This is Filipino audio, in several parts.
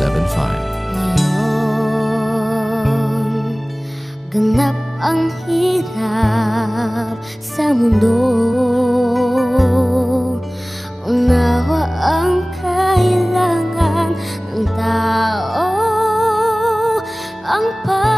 0975. Ganap ang hirap sa mundo Unawa ang kailangan ng Ang pag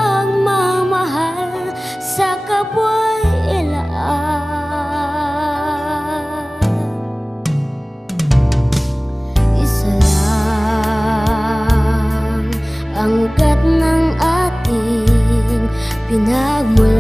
pinagmula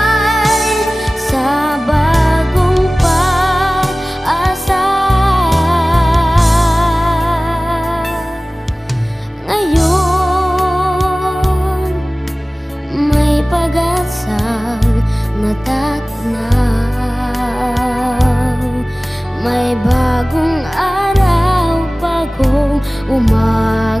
我法